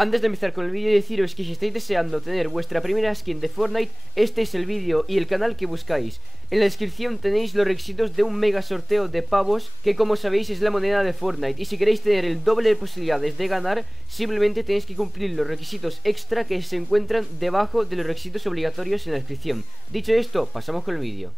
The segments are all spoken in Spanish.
Antes de empezar con el vídeo deciros que si estáis deseando tener vuestra primera skin de Fortnite Este es el vídeo y el canal que buscáis. En la descripción tenéis los requisitos de un mega sorteo de pavos Que como sabéis es la moneda de Fortnite Y si queréis tener el doble de posibilidades de ganar Simplemente tenéis que cumplir los requisitos extra que se encuentran debajo de los requisitos obligatorios en la descripción. Dicho esto, pasamos con el vídeo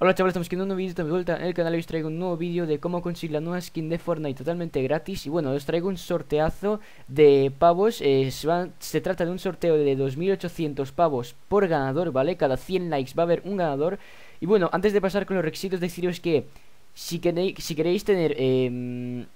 Hola chavales, estamos con un nuevo vídeo de vuelta en el canal y os traigo un nuevo vídeo de cómo conseguir la nueva skin de Fortnite totalmente gratis Y bueno, os traigo un sorteazo de pavos, eh, se, trata de un sorteo de 2800 pavos por ganador, ¿vale? Cada 100 likes va a haber un ganador Y bueno, antes de pasar con los requisitos deciros que si queréis, si queréis tener... Eh,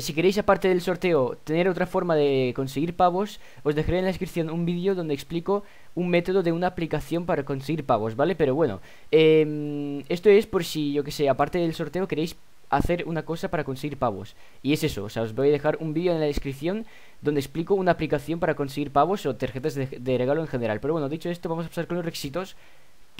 si queréis, aparte del sorteo, tener otra forma de conseguir pavos, os dejaré en la descripción un vídeo donde explico un método de una aplicación para conseguir pavos, ¿vale? Pero bueno, eh, esto es por si, yo que sé, aparte del sorteo queréis hacer una cosa para conseguir pavos. Y es eso, o sea, os voy a dejar un vídeo en la descripción donde explico una aplicación para conseguir pavos o tarjetas de, de regalo en general. Pero bueno, dicho esto, vamos a pasar con los requisitos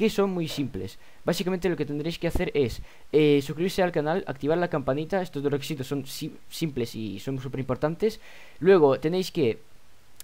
que son muy simples. Básicamente lo que tendréis que hacer es eh, suscribirse al canal, activar la campanita, estos dos requisitos son simples y son súper importantes. Luego tenéis que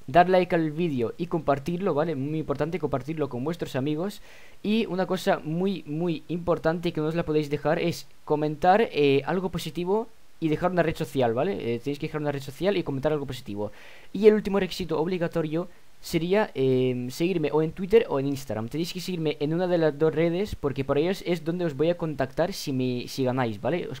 dar like al vídeo y compartirlo, ¿vale? Muy importante compartirlo con vuestros amigos. Y una cosa muy, muy importante que no os la podéis dejar es comentar eh, algo positivo y dejar una red social, ¿vale? Eh, tenéis que dejar una red social y comentar algo positivo. Y el último requisito obligatorio sería em, seguirme o en Twitter o en Instagram. Tenéis que seguirme en una de las dos redes porque por ellos es donde os voy a contactar si, me, si ganáis, ¿vale? Os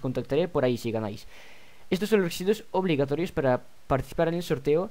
contactaré por ahí si ganáis. Estos son los requisitos obligatorios para participar en el sorteo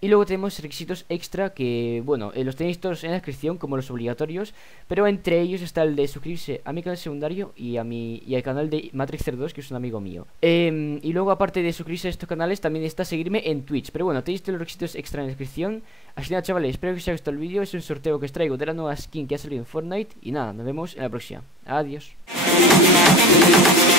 y luego tenemos requisitos extra que, bueno, eh, los tenéis todos en la descripción como los obligatorios Pero entre ellos está el de suscribirse a mi canal secundario y a mi y al canal de Matrix02 que es un amigo mío. Eh, Y luego aparte de suscribirse a estos canales también está seguirme en Twitch. Pero bueno, tenéis todos los requisitos extra en la descripción. Así nada chavales, espero que os haya gustado el vídeo. Es un sorteo que os traigo de la nueva skin que ha salido en Fortnite. Y nada, nos vemos en la próxima. Adiós